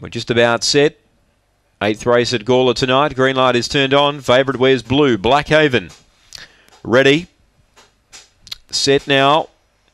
We're just about set. Eighth race at Gawler tonight. Green light is turned on. Favourite wears blue. Blackhaven. Ready. Set now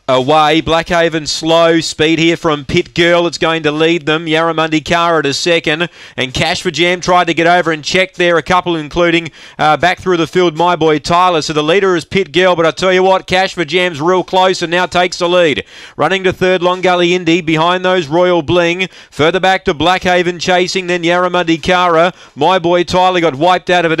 away. Blackhaven slow speed here from Pit Girl. It's going to lead them. Yarramundi Kara to second. And Cash for Jam tried to get over and check there. A couple including uh, back through the field, my boy Tyler. So the leader is Pit Girl. But I tell you what, Cash for Jam's real close and now takes the lead. Running to third, Long Gully Indy. Behind those, Royal Bling. Further back to Blackhaven chasing. Then Yarramundi Kara. My boy Tyler got wiped out of it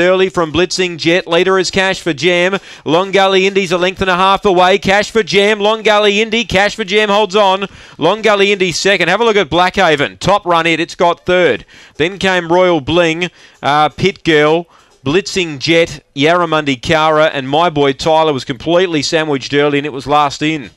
early from Blitzing Jet. Leader is Cash for Jam. Long Gully Indy's a length and a half away. Cash for Jam. Long Gully Gully Indy. Cash for Jam holds on. Long Gully Indy second. Have a look at Blackhaven. Top run it. It's got third. Then came Royal Bling, uh, Pit Girl. Blitzing Jet, Yarramundi Kara, and my boy Tyler was completely sandwiched early and it was last in.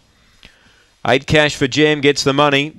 Eight cash for Jam gets the money.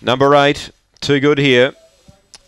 Number eight, too good here.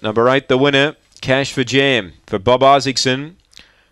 Number eight, the winner, cash for Jam for Bob Isaacson.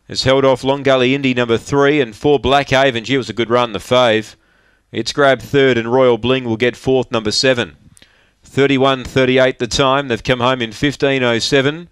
Has held off Long Gully Indy number three and four Blackhaven. Gee, it was a good run, the fave. It's grabbed third, and Royal Bling will get fourth, number seven. 31.38 the time. They've come home in 15.07.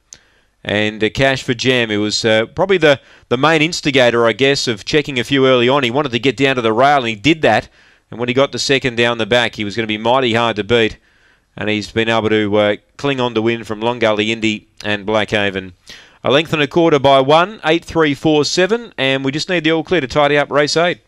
And uh, Cash for Jam, who was uh, probably the, the main instigator, I guess, of checking a few early on. He wanted to get down to the rail, and he did that. And when he got the second down the back, he was going to be mighty hard to beat. And he's been able to uh, cling on to win from Long Gully Indy and Blackhaven. A length and a quarter by one, eight, three, four, seven, and we just need the all clear to tidy up race eight.